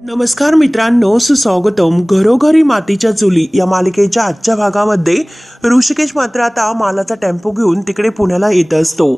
नमस्कार मित्रांनो सुस्वागतम. घरोघरी मातीच्या चुली या मालिकेच्या आजच्या भागामध्ये ऋषिकेश मात्र आता मालाचा टेम्पो घेऊन तिकडे पुण्याला येत असतो.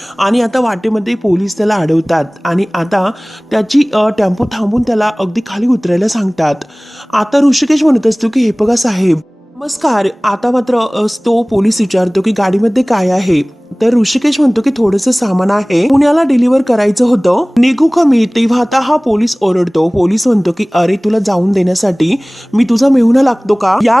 आणि आता वाटेमध्ये पोलीस त्याला अडवतात आणि आता त्याची टेम्पो थांबून त्याला अगदी खाली उतरायला सांगतात. आता ऋषिकेश म्हणत असतो की हे बघा साहेब नमस्कार. आता मात्र तो पोलीस विचारतो की गाडीमध्ये काय आहे? तर ऋषिकेश म्हणतो की थोडस सामान आहे. पुण्याला डिलिव्हर करायचं होतं. निघू का मी? तेव्हा आता हा पोलीस ओरडतो. पोलीस म्हणतो की अरे तुला जाऊन देण्यासाठी मी तुझा मेहून लागतो का? या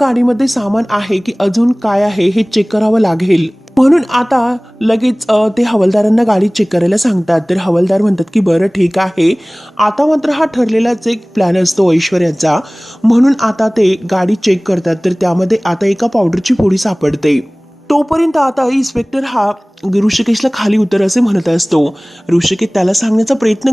गाडीमध्ये सामान आहे की अजून काय आहे हे चेक करावं लागेल. म्हणून आता लगेच ते हवालदारांना गाडी चेक करायला सांगतात. तर हवालदार म्हणतात की बरं ठीक आहे. आता मात्र हा ठरलेलाच एक प्लॅन असतो ऐश्वर्याचा. म्हणून आता ते गाडी चेक करतात. तर त्यामध्ये आता एका पावडरची पोळी सापडते. तोपर्यंत आता इन्स्पेक्टर हा ऋषिकेशला खाली उतर असे म्हणत असतो. ऋषिकेश त्याला सांगण्याचा प्रयत्न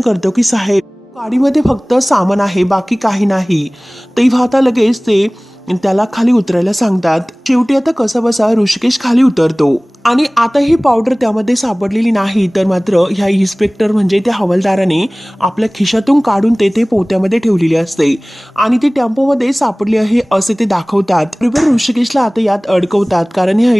करतो की साहेब गाडीमध्ये फक्त सामान आहे बाकी काही नाही. तेव्हा आता लगेच ते त्याला खाली उतरायला सांगतात. शेवटी आता कसा बसा ऋषिकेश खाली उतरतो. आणि आता ही पावडर त्यामध्ये सापडलेली नाही तर मात्र ह्या इन्स्पेक्टर म्हणजे त्या हवालदाराने आपल्या खिशातून काढून ते ते पोत्यामध्ये ठेवलेली असते. आणि ती टेम्पोमध्ये सापडली आहे असे ते दाखवतात. बरोबर ऋषिकेशला आता यात अडकवतात कारण हे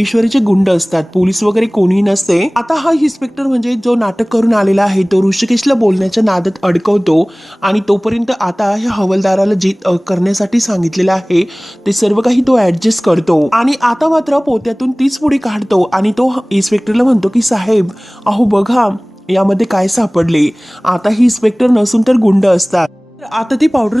ऐश्वरीचे गुंड असतात. पोलीस वगैरे कोणीही नसते. आता हा इन्स्पेक्टर म्हणजे जो नाटक करून आलेला आहे तो ऋषिकेशला बोलण्याच्या नादात अडकवतो आणि तोपर्यंत आता ह्या हवालदाराला जे करण्यासाठी सांगितलेलं आहे. ते सर्व काही तो ऍडजस्ट करतो. आणि आता मात्र पोत्यातून तीच पुढे काढतो आणि तो इन्स्पेक्टरला म्हणतो की साहेब अहो बघा यामध्ये काय सापडले? आता ही इन्स्पेक्टर नसून तर गुंड असतात. आता ती पावडर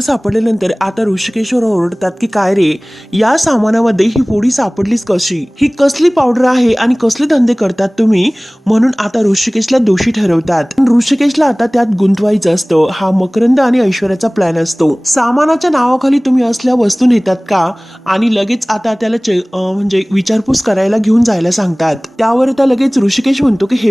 सापडल्यानंतर आता ऋषिकेश्वर ओरडतात की काय रे? या सामानामध्ये ही पोळी सापडलीच कशी? ही कसली पावडर आहे आणि कसले धंदे करतात तुम्ही? म्हणून आता ऋषिकेशला दोषी ठरवतात. पण ऋषिकेशला आता त्यात गुंतवायचं असतं. हा मकरंद आणि ऐश्वर्याचा प्लॅन असतो. सामानाच्या नावाखाली तुम्ही असल्या वस्तू नेतात का? आणि लगेच आता त्याला म्हणजे विचारपूस करायला घेऊन जायला सांगतात. त्यावर आता लगेच ऋषिकेश म्हणतो की हे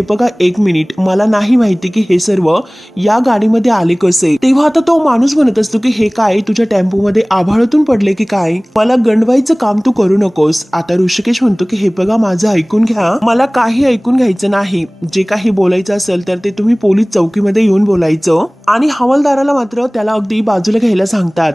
बघा एक मिनिट. मला नाही माहिती की हे सर्व या गाडीमध्ये आले कसे? तेव्हा आता तो माणूस म्हणत असतो की हे काय? तुझ्या टेम्पोमध्ये आभाळातून पडले की काय? मला गंडवायचं काम तू करू नकोस. आता ऋषिकेश म्हणतो की हे बघा माझं ऐकून घ्या. मला काही ऐकून घ्यायचं नाही. जे काही बोलायचं असेल तर ते तुम्ही पोलीस चौकीमध्ये येऊन बोलायचं. आणि हवालदाराला मात्र त्याला अगदी बाजूला घ्यायला सांगतात.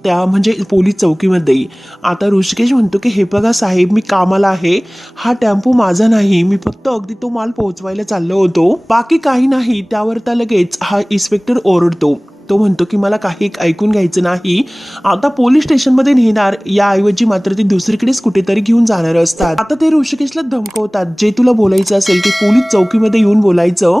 त्या म्हणजे पोलीस चौकीमध्ये. आता ऋषिकेश म्हणतो की हे बघा साहेब मी कामाला आहे. हा टेम्पो माझा नाही. मी फक्त अगदी तो माल पोहोचवायला चाललो होतो. बाकी काही नाही. त्यावर त्या लगेच हा इन्स्पेक्टर ओरडतो. तो म्हणतो की मला काही ऐकून घ्यायचं नाही. आता पोलीस स्टेशनमध्ये नेणार याऐवजी मात्र ते दुसरीकडेच कुठेतरी घेऊन जाणार असतात. आता ते ऋषिकेशला धमकवतात जे तुला बोलायचं असेल ते पोलीस चौकीमध्ये येऊन बोलायचं.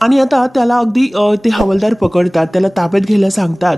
आणि आता त्याला अगदी ते हवालदार पकडतात त्याला ताब्यात घ्यायला सांगतात.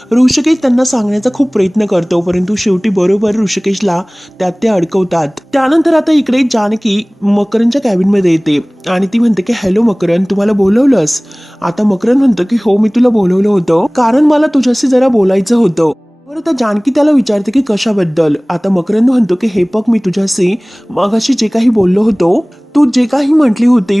ऋषिकेश त्यांना सांगण्याचा खूप प्रयत्न करतो परंतु शेवटी बरोबर ऋषिकेशला त्यात ते अडकवतात. त्यानंतर आता इकडे जानकी मकरनच्या कॅबिनमध्ये येते. आणि ती म्हणते की हॅलो मकरन तुम्हाला बोलवलंस? आता मकरन म्हणतो की हो मी तुला बोलवलं होतं. कारण मला तुझ्याशी जरा बोलायचं होतं. बरं आता जानकी त्याला विचारते की कशाबद्दल? आता मकरंद म्हणतो की हे बघ मी तुझ्याशी मगाशी जे काही बोललो होतो तू जे काही म्हटली होती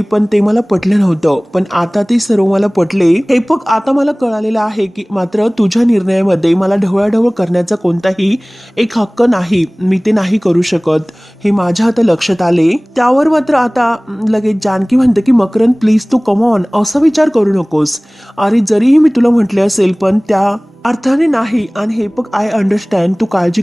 पण ते मला पटलं नव्हतं. पण आता ते सर्व मला पटले. हे बघ आता मला कळालेलं आहे की मात्र तुझ्या निर्णयामध्ये मला ढवळाढवळ करण्याचा कोणताही एक हक्क नाही. मी ते नाही करू शकत. हे माझ्या आता लक्षात आले. त्यावर मात्र आता लगेच जानकी म्हणते की मकरंद प्लीज तू कमॉन असा विचार करू नकोस. अरे जरीही मी तुला म्हटले असेल पण त्या अर्थाने नाही. आणि हे पग आय अंडरस्टँड तू काळजी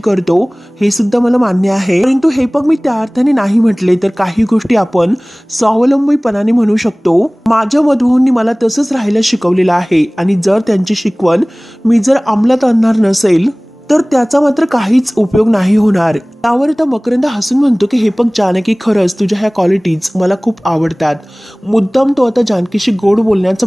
करतो. हे सुद्धा मला मान्य आहे. परंतु हे पग मी त्या अर्थाने नाही म्हटले तर काही गोष्टी आपण स्वावलंबीपणाने म्हणू शकतो. माझ्या वधूंनी मला तसंच राहायला शिकवलेलं आहे. आणि जर त्यांची शिकवण मी जर अंमलात आणणार नसेल तर त्याचा मात्र काहीच उपयोग नाही होणार. त्यावर आता मकरंद हसून म्हणतो की हे पण जानकी खरंच तुझ्या ह्या क्वालिटीज मला खूप आवडतात. मुद्दाम तो आता जानकीशी गोड बोलण्याचा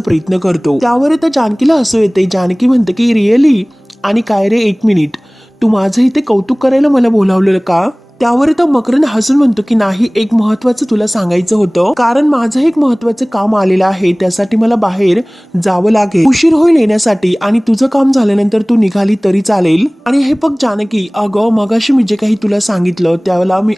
प्रयत्न करतो. त्यावर आता जानकीला हसू येते. जानकी म्हणते की रिअली? आणि काय रे एक मिनिट. तू माझं इथे कौतुक करायला मला बोलावलेलं का? त्यावर तर मकरंद हसून म्हणतो की नाही एक महत्वाचं तुला सांगायचं होतं. कारण माझं एक महत्वाचं काम आलेलं आहे. त्यासाठी मला बाहेर जावं लागेल. उशीर होईल येण्यासाठी आणि तुझं काम झाल्यानंतर तू निघाली तरी चालेल. आणि हे बघ जानकी अगं मगाशी मी जे काही तुला सांगितलं त्याला मी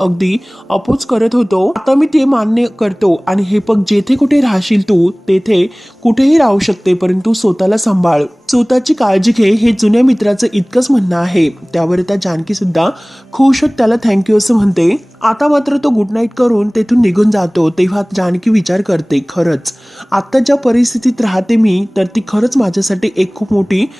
अगदी अपोज करत होतो. आता मी ते मान्य करतो. आणि हे बघ जेथे कुठे राहशील तू तेथे कुठेही राहू शकते परंतु स्वतःला सांभाळ. स्वतःची काळजी घे हे जुन्या मित्राचं इतकंच म्हणणं आहे. त्यावर त्या जानकी सुद्धा खुश होत त्याला थँक्यू असं म्हणते. आता मात्र तो गुड नाईट करून तेथून निघून जातो तेव्हा जानकी विचार करते खरंच. आत्ता ज्या परिस्थितीत राहते मी तर ती खरंच माझ्यासाठी एक खूप मोठी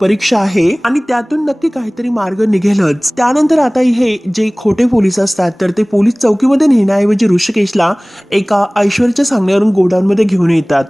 परीक्षा आहे आणि त्यातून नक्की काहीतरी मार्ग निघेलच. त्यानंतर आता हे जे खोटे पोलीस असतात तर ते पोलीस चौकीमध्ये नेण्याऐवजी ऋषिकेशला एका ऐश्वर्याच्या सांगण्यावरून गोडाऊनमध्ये घेऊन येतात.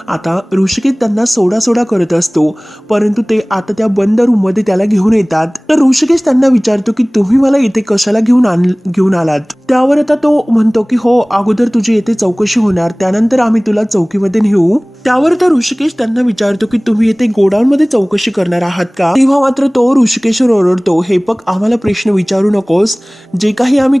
आता ऋषिकेश त्यांना सोडा सोडा करत असतो परंतु ते आता त्या बंद रूममध्ये त्याला घेऊन येतात. तर ऋषिकेश त्यांना विचारतो की तुम्ही मला इथे कशाला घेऊन आण घेऊन आलात? त्यावर आता तो म्हणतो की हो अगोदर तुझी येथे चौकशी होणार त्यानंतर आम्ही तुला चौकीमध्ये नेऊ. त्यावर तर ऋषिकेश त्यांना विचारतो की तुम्ही येथे गोडाऊन मध्ये चौकशी करणार आहात का? तेव्हा मात्र तो ऋषिकेशवर ओरडतो हे बघ आम्हाला प्रश्न विचारू नकोस. जे काही आम्ही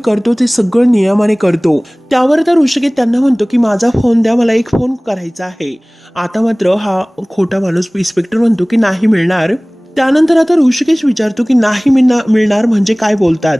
करतो ते सगळं नियमाने करतो. त्यावर तर ऋषिकेश त्यांना म्हणतो की माझा फोन द्या मला एक फोन करायचा आहे. आता मात्र हा खोटा माणूस इन्स्पेक्टर म्हणतो की नाही मिळणार. त्यानंतर आता ऋषिकेश विचारतो की नाही मिळणार मिळणार म्हणजे काय बोलतात.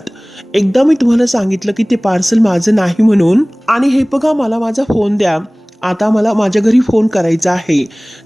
एकदा मी तुम्हाला सांगितलं की ते पार्सल माझं नाही म्हणून. आणि हे बघा मला माझा फोन द्या. आता मला माझ्या घरी फोन करायचा आहे.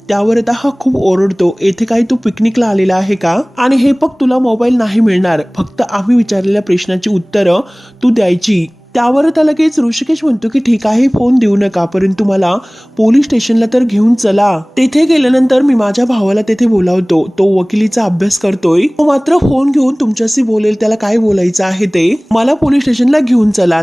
त्यावर आता हा खूप ओरडतो. येथे काय तू पिकनिकला आलेला आहे का? आणि हे बघ तुला मोबाईल नाही मिळणार. फक्त आम्ही विचारलेल्या प्रश्नाची उत्तरं तू द्यायची. त्यावर आता लगेच ऋषिकेश म्हणतो की ठीक आहे फोन देऊ नका परंतु मला पोलीस स्टेशनला तर घेऊन चला. तेथे गेल्यानंतर मी माझ्या भावाला तेथे बोलावतो. तो वकिलीचा अभ्यास करतोय. तो मात्र फोन घेऊन तुमच्याशी बोलेल त्याला काय बोलायचं आहे ते? मला पोलीस स्टेशनला घेऊन चला.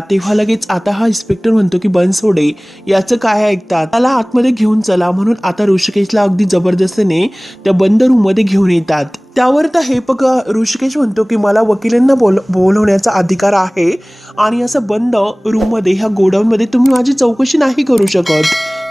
तेव्हा लगेच आता हा इन्स्पेक्टर म्हणतो की बनसोडे याचं काय ऐकतात? त्याला आतमध्ये घेऊन चला म्हणून आता ऋषिकेशला अगदी जबरदस्तीने त्या बंद रूममध्ये घेऊन येतात. त्यावर तर हे बघ ऋषिकेश म्हणतो की मला वकिलांना बोल बोलवण्याचा अधिकार आहे आणि असं बंद रूममध्ये ह्या गोडाऊनमध्ये तुम्ही माझी चौकशी नाही करू शकत.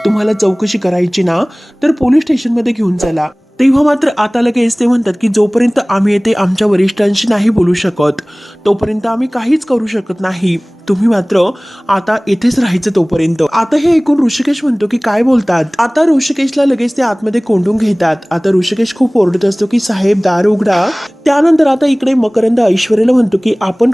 तुम्हाला चौकशी करायची ना तर पोलीस स्टेशनमध्ये घेऊन चला. तेव्हा मात्र आता लगेच ते म्हणतात की जोपर्यंत आम्ही येथे आमच्या वरिष्ठांशी नाही बोलू शकत तोपर्यंत आम्ही काहीच करू शकत नाही. तुम्ही मात्र आता इथेच राहायचं तोपर्यंत. आता हे ऐकून ऋषिकेश म्हणतो की काय बोलतात? आता ऋषिकेशला लगेच ते आतमध्ये कोंडून घेतात. आता ऋषिकेश खूप ओरडत असतो की साहेब दार उघडा. त्यानंतर आता इकडे मकरंद ऐश्वर्याला म्हणतो की आपण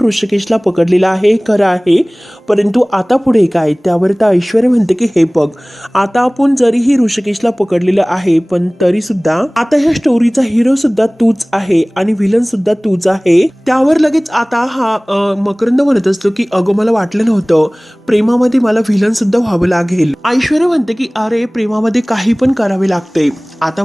ऋषिकेशला पकडलेला आहे खरं आहे परंतु आता पुढे काय? त्यावर तर ऐश्वर्या म्हणते की हे बघ आता आपण जरीही ऋषिकेशला पकडलेलं आहे पण तरी सुद्धा आता ह्या स्टोरीचा हिरो सुद्धा तूच आहे आणि विलन सुद्धा तूच आहे. त्यावर लगेच आता हा मकरंद म्हणत असतो की अगं मला वाटलं नव्हतं. प्रेमामध्ये मला व्हिलन सुद्धा व्हावं लागेल. ऐश्वर्या म्हणते की अरे प्रेमामध्ये काही पण करावे लागते. आता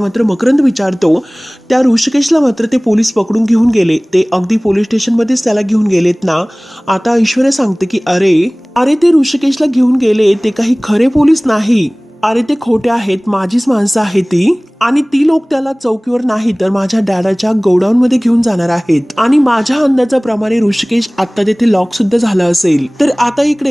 मात्र मकरंद विचारतो त्या ऋषिकेशला मात्र ते पोलीस पकडून घेऊन गेले. ते अगदी पोलीस स्टेशनमध्येच त्याला घेऊन गेलेत ना? आता ऐश्वर्या सांगते की अरे अरे ते ऋषिकेशला घेऊन गेले. ते काही खरे पोलीस नाही. अरे ते खोटे आहेत माझीच माणसं आहे ती. आणि ती लोक त्याला चौकीवर नाही तर माझ्या डॅडाच्या गोडाऊन मध्ये घेऊन जाणार आहेत. आणि माझ्या अंदाजाप्रमाणे ऋषिकेश आता तेथे लॉक सुद्धा झाला असेल. तर आता इकडे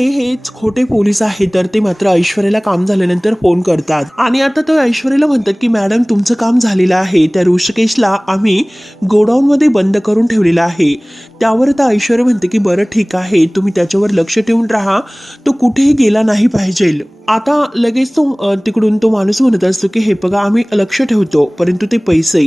हेच खोटे पोलीस आहेत तर ते मात्र ऐश्वर्याला काम झाल्यानंतर फोन करतात. आणि आता तो ऐश्वर्याला म्हणतात की मॅडम तुमचं काम झालेलं आहे. त्या ऋषिकेशला आम्ही गोडाऊन मध्ये बंद करून ठेवलेलं आहे. त्यावर आता ऐश्वर्य म्हणते की बरं ठीक आहे तुम्ही त्याच्यावर लक्ष ठेवून राहा. तो कुठेही गेला नाही पाहिजे. आता लगेच तो तिकडून तो माणूस म्हणत असतो की हे बघा आम्ही लक्ष ठेवतो परंतु ते पैसे.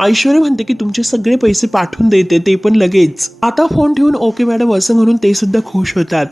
ऐश्वर्य म्हणते की तुमचे सगळे पैसे पाठवून देते ते पण लगेच. आता फोन ठेवून ओके मॅडम असं म्हणून ते सुद्धा खुश होतात.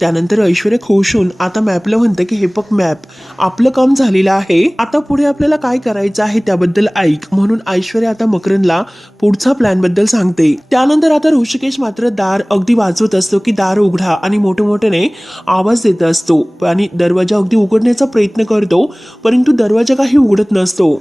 त्यानंतर ऐश्वर्य खुश होऊन आता मॅपला म्हणते की हे बघ मॅप आपलं काम झालेलं आहे. आता पुढे आपल्याला काय करायचं आहे त्याबद्दल ऐक. म्हणून ऐश्वर्या आता मकरनला पुढचा प्लॅनबद्दल सांगते. त्यानंतर आता ऋषिकेश मात्र दार अगदी वाजवत असतो की दार उघडा आणि मोठमोठ्याने आवाज देत असतो आणि दरवाजा अगदी उघडण्याचा प्रयत्न करतो परंतु दरवाजा काही उघडत नसतो.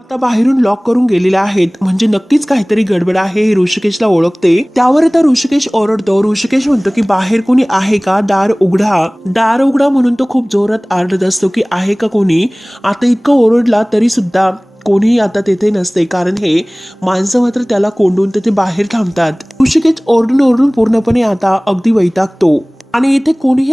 आता बाहेरून लॉक करून गेलेले आहेत. म्हणजे नक्कीच काहीतरी गडबड आहे हे ऋषिकेशला ओळखते. त्यावर आता ऋषिकेश ओरडतो. ऋषिकेश म्हणतो की बाहेर कोणी आहे का? दार उघडा. दार उघडा म्हणून तो खूप जोरात आरडत असतो की आहे का कोणी? आता इतकं ओरडला तरी सुद्धा कोणीही आता तेथे नसते कारण हे माणसं मात्र त्याला कोंडून तेथे बाहेर थांबतात. ऋषिकेश ओरडून ओरडून पूर्णपणे आता अगदी वैतागतो. आणि इथे कोणीही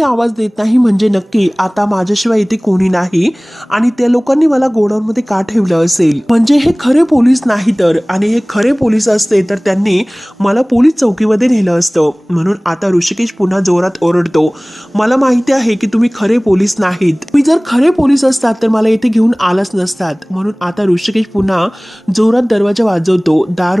आवाज देत नाही म्हणजे नक्की आता माझ्याशिवाय इथे कोणी नाही. आणि त्या लोकांनी मला गोडाऊनमध्ये का ठेवलं असेल? म्हणजे हे खरे पोलीस नाही तर. आणि हे खरे पोलीस असते तर त्यांनी मला पोलीस चौकीमध्ये नेलं असतं. म्हणून आता ऋषिकेश पुन्हा जोरात ओरडतो. मला माहिती आहे की तुम्ही खरे पोलीस नाहीत. मी जर खरे पोलीस असतात तर मला इथे घेऊन आलाच नसतात. म्हणून आता ऋषिकेश पुन्हा जोरात दरवाजा वाजवतो. दार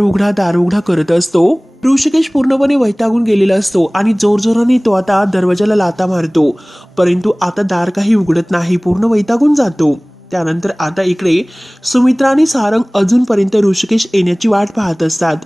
उघडा दार उघडा करत असतो. ऋषिकेश पूर्णपणे वैतागून गेलेला असतो आणि जोरजोराने तो आता दरवाजाला लाता मारतो. परंतु आता दार काही उघडत नाही पूर्ण वैतागून जातो. त्यानंतर आता इकडे सुमित्रा आणि सारंग अजूनपर्यंत ऋषिकेश येण्याची वाट पाहत असतात.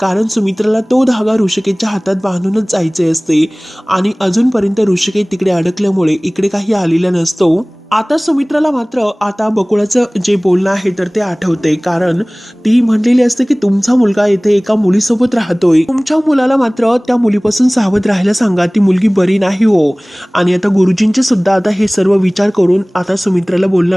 कारण सुमित्राला तो धागा ऋषिकेशच्या हातात बांधूनच जायचे असते आणि अजूनपर्यंत ऋषिकेश तिकडे अडकल्यामुळे इकडे काही आलेला नसतो. आता सुमित्राला मात्र आता बकुळाचं जे बोलणं आहे तर ते आठवते कारण ती म्हणलेली असते की तुमचा मुलगा येथे एका मुलीसोबत राहतोय. तुमच्या मुलाला मात्र त्या मुलीपासून सावध राहायला सांगा. ती मुलगी बरी नाही हो. आणि आता गुरुजींचे सुद्धा आता हे सर्व विचार करून आता सुमित्राला बोलणं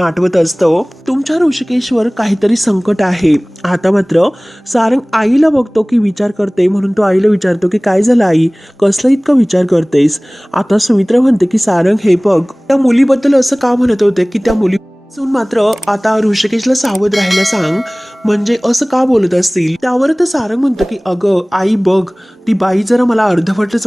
आठवत असतं. तुमच्या ऋषिकेश्वर काहीतरी संकट आहे. आता मात्र सारंग आईला बघतो की विचार करते. म्हणून तो आईला विचारतो की काय झालं आई? कसला इतका विचार करतेस? आता सुमित्रा म्हणते की सारंग हे बघ त्या मुलीबद्दल असं का म्हणत होते की त्या मुली मात्र आता ऋषिकेशला सावध राहायला सांग. म्हणजे असं का बोलत असतील? त्यावर तर सारंग म्हणतो की अगं आई बघ ती बाई जरा मला अर्धवटच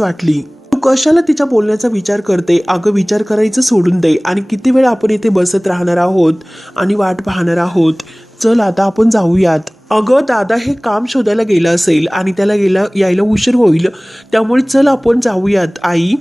वाटली. तू कशाला तिच्या बोलण्याचा विचार करते? अगं विचार करायचं सोडून दे. आणि किती वेळ आपण इथे बसत राहणार आहोत आणि वाट पाहणार आहोत? चल आता आपण जाऊयात. अगं दादा हे काम शोधायला गेलं असेल आणि त्याला गेला यायला उशीर होईल. त्यामुळे चल आपण जाऊयात आई.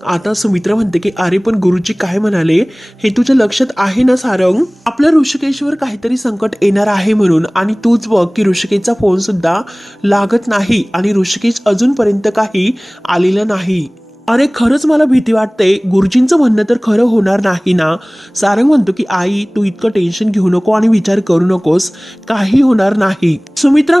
आता सुमित्रा म्हणते की अरे पण गुरुजी काय म्हणाले? हे तुझ्या लक्षात आहे ना सारंग? आपल्या ऋषिकेशवर काहीतरी संकट येणार आहे म्हणून आणि तूच बघ की ऋषिकेशचा फोन सुद्धा लागत नाही आणि ऋषिकेश अजूनपर्यंत काही आलेला नाही. अरे खरंच मला भीती वाटते. गुरुजींचं म्हणणं तर खरं होणार नाही ना? सारंग म्हणतो की आई तू इतकं टेन्शन घेऊ नको आणि विचार करू नकोस. काही होणार नाही. सुमित्रा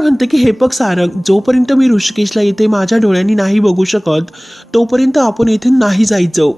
म्हणते की हे बघ सारंग जोपर्यंत मी ऋषिकेशला येते माझ्या डोळ्यांनी नाही बघू शकत तोपर्यंत आपण इथे नाही जायचं.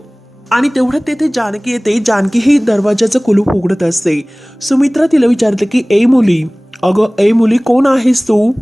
आणि तेवढ्यात तेथे जानकी येते. जानकी ही दरवाजाचं कुलूप उघडत असते. सुमित्रा तिला विचारते की ए मुली अगं ए मुली कोण आहेस तू?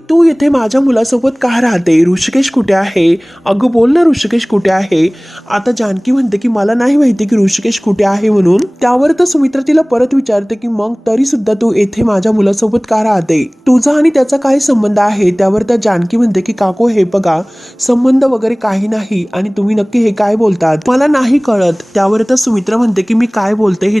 तू येथे माझ्या मुलासोबत का राहते? ऋषिकेश कुठे आहे? अगं बोल ना ऋषिकेश कुठे आहे? आता जानकी म्हणते की मला नाही माहिती की ऋषिकेश कुठे आहे म्हणून. त्यावर तर सुमित्रा तिला परत विचारते की मग तरी सुद्धा तू येथे माझ्या मुलासोबत का राहते? तुझा आणि त्याचा काय संबंध आहे. त्यावर त्या जानकी म्हणते की काको हे बघा संबंध वगैरे काही नाही आणि तुम्ही नक्की हे काय बोलतात? मला नाही कळत. त्यावर तर सुमित्रा म्हणते की मी काय बोलते हे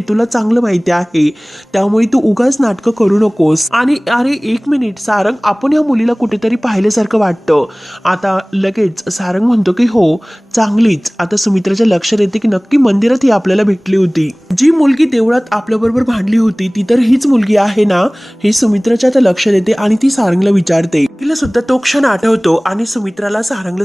तुला चांगलं माहिती आहे. त्यामुळे तू उगाच नाटकं करू नकोस. आणि अरे एक मिनिट सारंग आपण या मुलीला कुठेतरी पाहिल्यासारखं वाटतं. आता लगेच सारंग म्हणतो की हो चांगलीच. आता सुमित्राच्या लक्षात येते की नक्की मंदिरात ही आपल्याला भेटली होती. जी मुलगी देवळात आपल्याबरोबर भांडली होती ती तर हीच मुलगी आहे ना? हे सुमित्राच्या आता लक्षात येते आणि ती सारंगला विचारते. तिला सुद्धा तो क्षण आठवतो आणि सुमित्राला सारंगला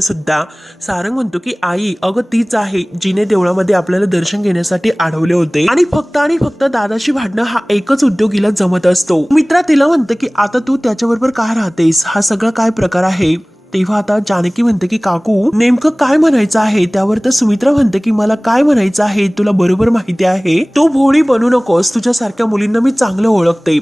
सुद्धा सारंग म्हणतो की आई अगं तीच आहे जिने देवळामध्ये आपल्याला दर्शन घेण्यासाठी आढवले होते. आणि फक्त आणि फक्त दादाशी भांडणं हा एकच उद्योगीला जमत असतो. मित्रा तिला म्हणते की आता तू त्याच्याबरोबर का राहतेस? हा सगळा काय प्रकार आहे? तेव्हा आता जानकी म्हणते की काकू नेमकं काय म्हणायचं आहे? त्यावर तर सुमित्रा म्हणते की मला काय म्हणायचं आहे? तुला बरोबर माहिती आहे? तू भोळी बनू नकोस. तुझ्यासारख्या मुलींना मी चांगलं ओळखते.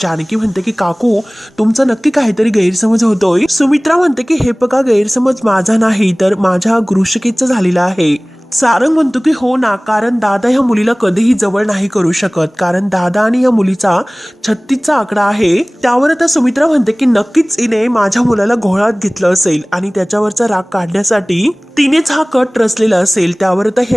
जानकी म्हणते की काकू तुमचा नक्की काहीतरी गैरसमज होतोय. सुमित्रा म्हणते की हे बघा गैरसमज माझा नाही तर माझ्या गृषिकेचा झालेला आहे. सारंग म्हणतो की हो ना कारण दादा ह्या मुलीला कधीही जवळ नाही करू शकत. कारण दादा आणि या मुलीचा छत्तीसचा आकडा आहे. त्यावर आता सुमित्रा म्हणते की नक्कीच हिने माझ्या मुलाला घोळात घेतलं असेल आणि त्याच्यावरचा राग काढण्यासाठी तिनेच हा कट रचलेला असेल. त्यावर आता हे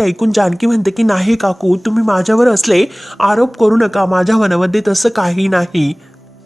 ऐकून जानकी म्हणते की नाही काकू तुम्ही माझ्यावर असले आरोप करू नका. माझ्या मनामध्ये तसं काही नाही.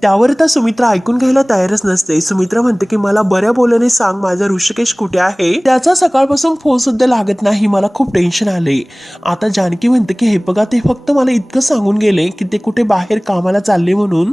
त्यावर तर सुमित्रा ऐकून घ्यायला तयारच नसते. सुमित्रा म्हणते की मला बऱ्या बोलण्याने सांग माझा ऋषिकेश कुठे आहे? त्याचा सकाळपासून फोन सुद्धा लागत नाही. मला खूप टेन्शन आले. आता जानकी म्हणते की हे बघा ते फक्त मला इतकं सांगून गेले की ते कुठे बाहेर कामाला चालले म्हणून.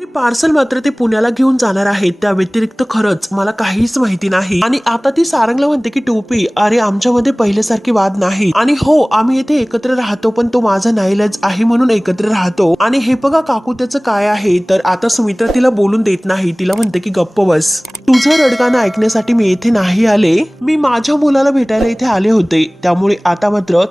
ते पार्सल मात्र ते पुण्याला घेऊन जाणार आहेत त्या व्यतिरिक्त खरंच मला काहीच माहिती नाही. आणि आता ती सारंगला म्हणते की टोपी अरे आमच्यामध्ये पहिल्यासारखी वाद नाही. आणि हो आम्ही येथे एकत्र राहतो पण तो माझा नाईलाज आहे म्हणून एकत्र राहतो. आणि हे बघा काकू त्याचं काय आहे? तर आता सुमित्रा तिला बोलून देत नाही. तिला म्हणते की गप्प बस. तुझं रडगाणं ऐकण्यासाठी मी येथे नाही आले. मी माझ्या मुलाला भेटायला इथे आले होते. त्यामुळे आता मात्र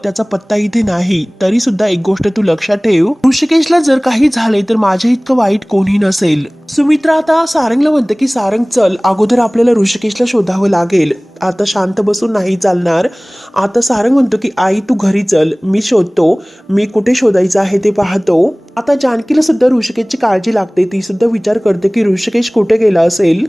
त्याचा पत्ता इथे नाही. तरी सुद्धा एक गोष्ट तू लक्षात ठेव. ऋषिकेशला जर काही झाले तर माझ्या इतकं वाईट कोणी नसेल सुमित्रा आता सारंगला म्हणते की सारंग चल. अगोदर आपल्याला ऋषिकेशला शोधावं लागेल. आता शांत बसून नाही चालणार. आता सारंग म्हणतो की आई तू घरी चल. मी शोधतो. मी कुठे शोधायचं आहे ते पाहतो. आता जानकीला सुद्धा ऋषिकेशची काळजी लागते. ती सुद्धा विचार करते की ऋषिकेश कुठे गेला असेल?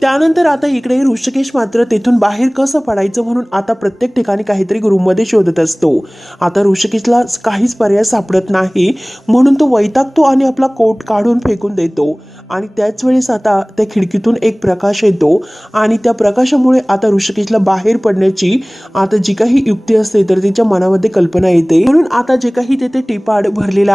त्यानंतर आता इकडे ऋषिकेश मात्र तेथून बाहेर कसं पडायचं म्हणून आता प्रत्येक ठिकाणी काहीतरी रूममध्ये शोधत असतो. आता ऋषिकेशला काहीच पर्याय सापडत नाही. म्हणून तो वैतागतो आणि आपला कोट काढून फेकून देतो. आणि त्या त्याच वेळेस आता त्या खिडकीतून एक प्रकाश येतो आणि त्या प्रकाशामुळे आता ऋषिकेशला बाहेर पडण्याची आता जी काही युक्ती असते तर तिच्या मनामध्ये कल्पना येते. म्हणून आता जे काही तेथे टिपाड भरलेला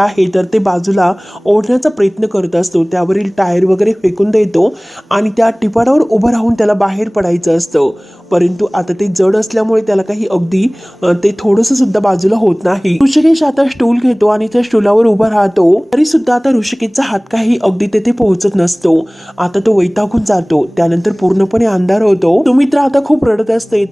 आहे तर ते बाजूला ओढण्याचा प्रयत्न करत असतो. त्यावरील टायर वगैरे फेकून देतो आणि त्या टिपाडावर उभं राहून त्याला बाहेर पडायचं असतं. परंतु आता ते जड असल्यामुळे त्याला काही अगदी ते थोडंसं सुद्धा बाजूला होत नाही. ऋषिकेश आता स्टूल घेतो आणि त्या स्टूलावर उभा राहतो. तरी सुद्धा आता ऋषिकेशचा हात काही अगदी तेथे पोहोचत नसतो. आता तो वैतागून जातो. त्यानंतर पूर्णपणे अंधार होतो. सुमित्रा आता खूप रडत असते.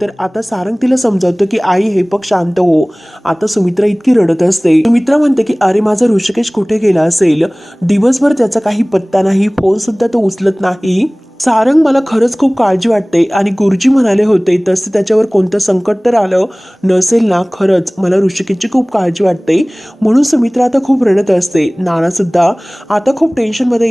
तर आता सारंग तिला समजावतो की आई हे पग शांत हो. आता सुमित्रा इतकी रडत असते. सुमित्रा म्हणते की अरे माझा ऋषिकेश कुठे गेला असेल? दिवसभर त्याचा काही पत्ता नाही. फोन सुद्धा तो उचलत नाही. सारंग मला खरंच खूप काळजी वाटते आणि गुरुजी म्हणाले होते तसं त्याच्यावर कोणतं संकट तर आलं नसेल ना? खरंच मला ऋषिकेची खूप काळजी वाटते. म्हणून सुमित्रा आता खूप रडत असते. नानासुद्धा आता खूप टेन्शनमध्ये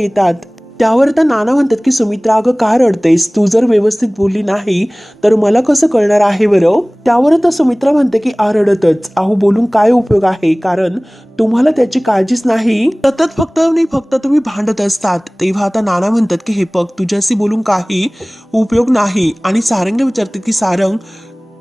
येतात. त्यावर तर नाना म्हणतात की सुमित्रा अगं का रडतेस? तू जर व्यवस्थित बोलली नाही तर मला कसं कळणार आहे बरं? त्यावर तर सुमित्रा म्हणते की आ रडतच. अहो बोलून काय उपयोग आहे? कारण तुम्हाला त्याची काळजीच नाही. सतत फक्त नाही फक्त तुम्ही भांडत असतात. तेव्हा आता नाना म्हणतात की हे पग तुझ्याशी बोलून काही उपयोग नाही. आणि सारंगला विचारते की सारंग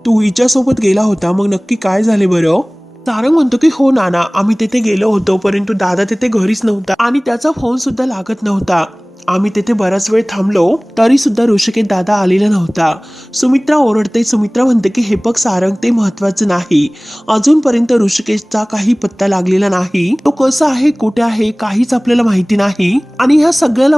तू हिच्यासोबत गेला होता? मग नक्की काय झाले बरं? सारंग म्हणतो की हो नाना आम्ही तिथे गेलो होतो परंतु दादा तिथे घरीच नव्हता आणि त्याचा फोन सुद्धा लागत नव्हता. आम्ही तेथे बराच वेळ थांबलो तरी सुद्धा ऋषिकेश दादा आलेला नव्हता. सुमित्रा ओरडते सुमित्रा म्हणते की हे पग सारंग ते महत्वाचं नाही. अजूनपर्यंत ऋषिकेशचा काही पत्ता लागलेला नाही. तो कसा आहे कुठे आहे काहीच आपल्याला माहिती नाही. आणि ह्या सगळ्याला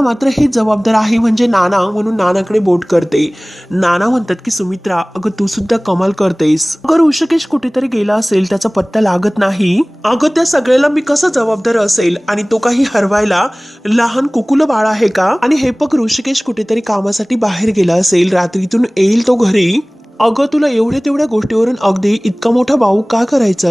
मात्र हे जबाबदार आहे म्हणजे नाना म्हणून नानाकडे बोट करते. नाना म्हणतात की सुमित्रा अगं तू सुद्धा कमाल करतेस. अगं ऋषिकेश कुठेतरी गेला असेल त्याचा पत्ता लागत नाही. अगं त्या सगळ्याला मी कसं जबाबदार असेल? आणि तो काही हरवायला लहान कुकुल बाळ आहे का? आणि हे पक ऋषिकेश कुठेतरी कामासाठी बाहेर गेला असेल रात्रीतून येईल तो घरी? अगं तुला एवढ्या तेवढ्या गोष्टीवरून अगदी इतका मोठा भाऊ का करायचा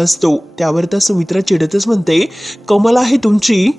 असतो? त्यावर तर सुमित्रा चिडतच म्हणते कमल आहे तुमची.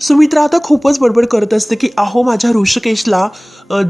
सुमित्रा आता खूपच बडबड करत असते की अहो माझ्या ऋषिकेशला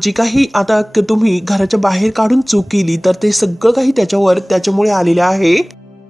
जी काही आता तुम्ही घराच्या बाहेर काढून चूक केली तर ते सगळं काही त्याच्यावर त्याच्यामुळे आलेलं आहे.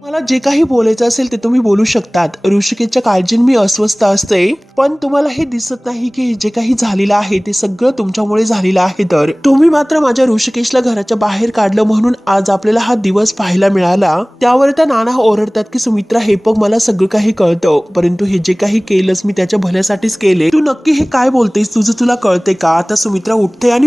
मला जे काही बोलायचं असेल ते तुम्ही बोलू शकतात. ऋषिकेशच्या काळजीने मी अस्वस्थ असते पण तुम्हाला हे दिसत नाही की जे काही झालेलं आहे ते सगळं तुमच्यामुळे झालेलं आहे तर. तुम्ही मात्र माझ्या ऋषिकेशला घराच्या बाहेर काढलं म्हणून आज आपल्याला हा दिवस पाहायला मिळाला. त्यावर त्या नाना ओरडतात की सुमित्रा हे बघ मला सगळं काही कळतं. परंतु हे जे काही केलंस मी त्याच्या भल्यासाठीच केले. तू नक्की हे काय बोलतेस? तुझं तुला कळते का? आता सुमित्रा उठते आणि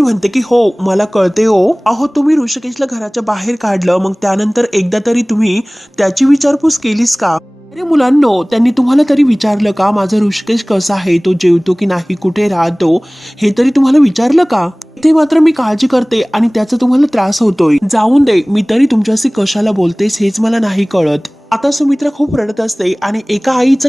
म्हणते की हो मला कळते हो. अहो तुम्ही ऋषिकेशला घराच्या बाहेर काढलं. मग त्यानंतर एकदा तरी तुम्ही त्याची विचारपूस केलीस का? अरे मुलांनो त्यांनी तुम्हाला तरी विचारलं का माझा ऋषिकेश कसा आहे तो जेवतो की नाही कुठे राहतो हे तरी तुम्हाला विचारलं का? इथे मात्र मी काळजी करते आणि त्याचा तुम्हाला त्रास होतोय. जाऊन दे मी तरी तुमच्याशी कशाला बोलतेस हेच मला नाही कळत. आता सुमित्रा खूप रडत असते आणि एका आईचं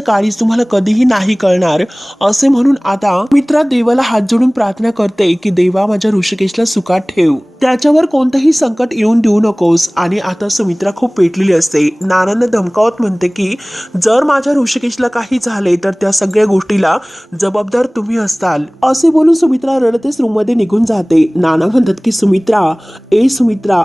काळीज तुम्हाला कधीही नाही कळणार असे म्हणून आता मित्रा देवाला हात जोडून प्रार्थना करते की देवा माझ्या ऋषिकेशला सुखात ठेव. त्याच्यावर कोणतंही संकट येऊन देऊ नकोस. आणि आता सुमित्रा खूप पेटलेली असते. नानांना धमकावत म्हणते की जर माझ्या ऋषिकेशला काही झाले तर त्या सगळ्या गोष्टीला जबाबदार तुम्ही असताल. असे बोलून सुमित्रा रडतेच रूममध्ये निघून जाते. नाना म्हणतात की सुमित्रा ए सुमित्रा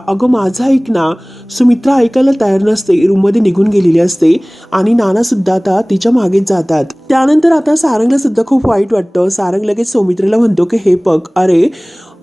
अगं माझं ऐक ना. सुमित्रा ऐकायला तयार नसते. रूममध्ये निघून गेलेली असते. आणि नाना सुद्धा आता तिच्या मागेच जातात. त्यानंतर आता सारंगला सुद्धा खूप वाईट वाटतं. सारंग लगेच सुमित्राला म्हणतो की हे पग अरे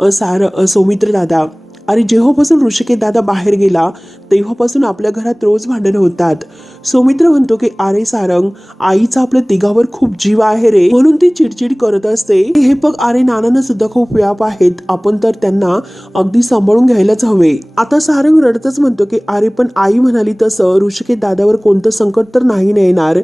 अ, सार सौमित्र दादा आणि जेव्हापासून ऋषिकेत दादा बाहेर गेला तेव्हापासून आपल्या घरात रोज भांडणं होतात. सौमित्र म्हणतो की अरे सारंग आईचा आपल्या तिघावर खूप जीव आहे रे. म्हणून ती चिडचिड करत असते. हे बघ अरे नानांना सुद्धा खूप व्याप आहेत. आपण तर त्यांना अगदी सांभाळून घ्यायलाच हवे. आता सारंग रडतच म्हणतो की अरे पण आई म्हणाली तसं. ऋषिकेत दादावर कोणतं संकट तर नाही येणार.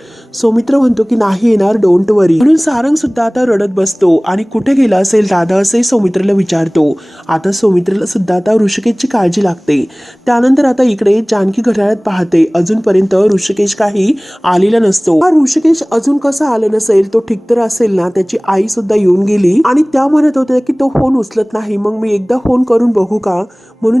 सौमित्र म्हणतो की नाही येणार डोंट वरी म्हणून सारंग सुद्धा आता रडत बसतो आणि कुठे गेला असेल दादा असे सौमित्रला विचारतो. आता सौमित्रला सुद्धा आता ऋषिकेशची काळजी लागते. त्यानंतर आता इकडे जानकी घड्याळात पाहते. अजूनपर्यंत ऋषिकेश काही आलेला नसतो. हा ऋषिकेश अजून कसा आला नसेल तो ठीक तर असेल ना? त्याची आई सुद्धा येऊन गेली. आणि त्या म्हणत होत्या की तो फोन उचलत नाही. मग मी एकदा फोन करून बघू का? म्हणून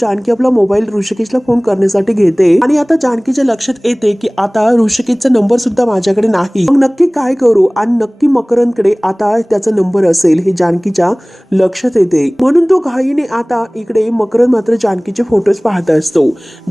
जानकी आपला मोबाईल ऋषिकेशला फोन करण्यासाठी घेते. आणि आता जानकीच्या लक्षात येते की आता ऋषिकेशचा नंबर सुद्धा माझ्याकडे नाही. मग नक्की काय करू? आणि नक्की मकरंदकडे आता त्याचा नंबर असेल हे जानकीच्या लक्षात येते. म्हणून तो घाईने आता इकडे मकर मकरंद मात्र जानकीचे फोटोज पाहत असतो.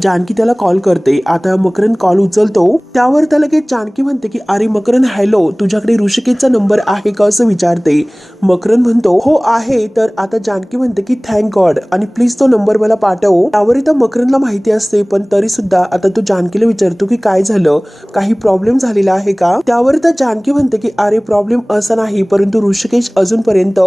जानकी त्याला कॉल करते. आता मकरंद कॉल उचलतो. त्यावर त्याला लगेच जानकी म्हणते की अरे मकरंद हॅलो तुझ्याकडे ऋषिकेशचा नंबर आहे का? असं विचारते. मकरंद म्हणतो हो आहे. तर आता जानकी म्हणते की थँक गॉड आणि प्लीज तो नंबर मला पाठव. त्यावर इथं मकरंदला माहिती असते पण तरी सुद्धा आता तो जानकीला विचारतो की काय झालं? काही प्रॉब्लेम झालेला आहे का? त्यावर तर जानकी म्हणते की अरे प्रॉब्लेम असा नाही परंतु ऋषिकेश अजूनपर्यंत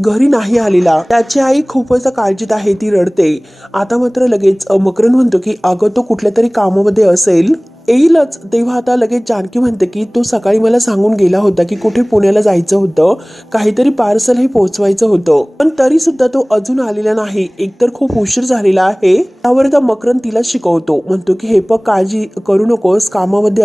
घरी नाही आलेला. त्याची आई खूपच काळजीत आहे. ती रड रडते आता मात्र लगेच मकरण म्हणतो की अगं तो कुठल्या तरी कामामध्ये असेल. येईलच. तेव्हा आता लगेच जानकी म्हणते की तो सकाळी मला सांगून गेला होता की कुठे पुण्याला जायचं होतं. काहीतरी पार्सल हे पोहोचवायचं होतं. पण तरी सुद्धा तो अजून आलेला नाही. एकतर खूप उशीर झालेला आहे. त्यावर आता मकरंद तिला शिकवतो. म्हणतो की हे पग काळजी करू नकोस. कामामध्ये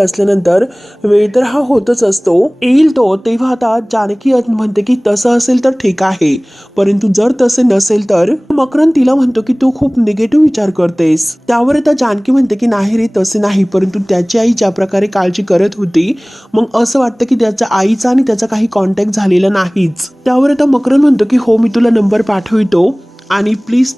असल्यानंतर वेळ तर हा होतच असतो. येईल तो. तेव्हा आता जानकी म्हणते की तसं असेल तर ठीक आहे. परंतु जर तसे नसेल तर? मकरंद तिला म्हणतो की तू खूप निगेटिव्ह विचार करतेस. त्यावर आता जानकी म्हणते की नाही रे तसे नाही. परंतु त्या त्याची आई ज्या प्रकारे काळजी करत होती मग असं वाटतं की त्याच्या आईचा आणि त्याचा काही कॉन्टॅक्ट झालेला नाहीच. त्यावर आता मकरन म्हणतो की हो मी तुला नंबर पाठवितो. आणि प्लीज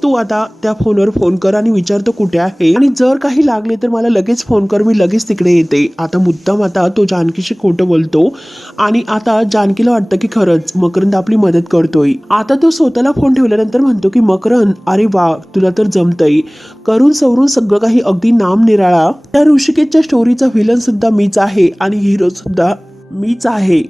तू आता त्या फोनवर फोन कर आणि विचारतो कुठे आहे. आणि जर काही लागले तर मला लगेच फोन कर मी लगेच तिकडे येते. आता मुद्दाम आता तो जानकीशी खोटं बोलतो. आणि आता जानकीला वाटतं की खरंच मकरंद आपली मदत करतोय. आता तो स्वतःला फोन ठेवल्यानंतर म्हणतो की मकरंद अरे वा तुला तर जमतंय. करून सवरून सगळं काही अगदी नाम निराळा त्या ऋषिकेशच्या स्टोरीचा व्हिलन सुद्धा मीच आहे. आणि हिरो सुद्धा मीच आहे.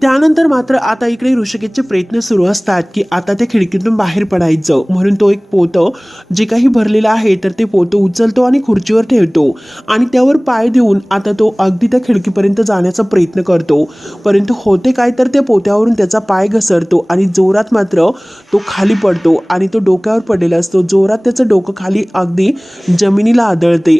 त्यानंतर मात्र आता इकडे ऋषिकेशचे प्रयत्न सुरू असतात की आता त्या खिडकीतून बाहेर पडायचं. म्हणून तो एक पोतं जे काही भरलेलं आहे तर ते पोतं उचलतो आणि खुर्चीवर ठेवतो. आणि त्यावर पाय देऊन आता तो अगदी त्या खिडकीपर्यंत जाण्याचा प्रयत्न करतो. परंतु होते काय तर त्या पोत्यावरून त्याचा पाय घसरतो आणि जोरात मात्र तो खाली पडतो आणि तो डोक्यावर पडलेला असतो. जोरात त्याचं डोकं खाली अगदी जमिनीला आदळते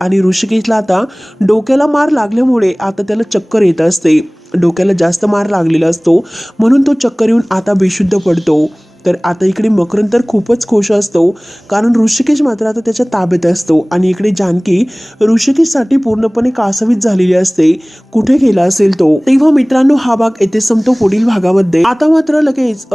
आणि ऋषिकेशला आता डोक्याला मार लागल्यामुळे आता त्याला चक्कर येत असते. डोक्याला जास्त मार लागलेला असतो. म्हणून तो चक्कर येऊन आता बेशुद्ध पडतो. तर आता इकडे मकरंद तर खूपच खुश असतो कारण ऋषिकेश मात्र आता त्याच्या ताब्यात असतो आणि इकडे जानकी ऋषिकेशसाठी पूर्णपणे कासवीत झालेली असते. कुठे गेला असेल तो? तेव्हा मित्रांनो हा भाग येथे संपतो पुढील भागामध्ये. आता मात्र लगेच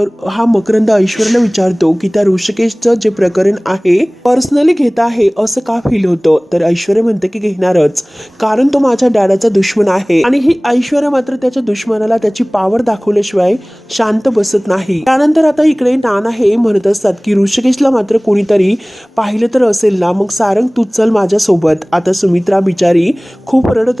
हा मकरंद ऐश्वर्याला विचारतो की त्या ऋषिकेशचं जे प्रकरण आहे पर्सनली घेत आहे असं का फील होतं? तर ऐश्वर्या म्हणते की घेणारच कारण तो माझ्या डॅडाचा दुश्मन आहे. आणि ही ऐश्वर्या मात्र त्याच्या दुश्मनाला त्याची पावर दाखवल्याशिवाय शांत बसत नाही. त्यानंतर आता इकडे इकडे नाना हे म्हणत असतात की ऋषिकेशला मात्र कोणीतरी पाहिलं तर असेल ना? मग सारंग तू चल माझ्यासोबत. आता सुमित्रा बिचारी खूप रडत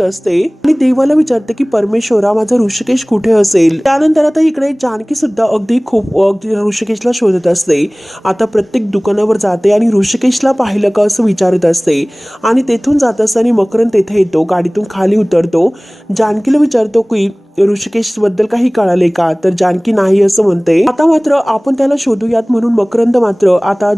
असते आणि देवाला विचारते की परमेश्वरा माझा ऋषिकेश कुठे असेल? त्यानंतर आता इकडे जानकी सुद्धा अगदी खूप अगदी ऋषिकेशला शोधत असते. आता प्रत्येक दुकानावर जाते आणि ऋषिकेशला पाहिलं का असं विचारत असते. आणि तेथून जात असताना मकरंद तेथे येतो गाडीतून खाली उतरतो. जानकीला विचारतो की ऋषिकेशबद्दल काही कळाले का? तर जानकी नाही असं म्हणते. आता मात्र आपण त्याला शोधूयात म्हणून मकरंद मात्र आता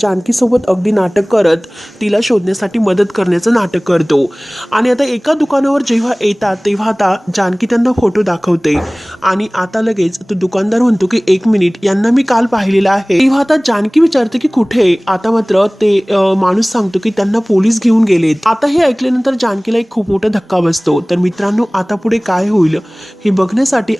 जानकी सोबत अगदी नाटक करत तिला शोधण्यासाठी मदत करण्याचं नाटक करतो. आणि आता एका दुकानावर जेव्हा येतात तेव्हा आता जानकी त्यांना फोटो दाखवते. आणि आता लगेच तो दुकानदार म्हणतो की एक मिनिट यांना मी काल पाहिलेलं आहे. तेव्हा आता जानकी विचारते की कुठे? आता मात्र ते माणूस सांगतो की त्यांना पोलीस घेऊन गेलेत. आता हे ऐकल्यानंतर जानकीला एक खूप मोठा धक्का बसतो. तर मित्रांनो आता पुढे काय होईल हे बघण्यासाठी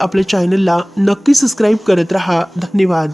आपल्या चॅनलला नक्की सबस्क्राईब करत रहा. धन्यवाद.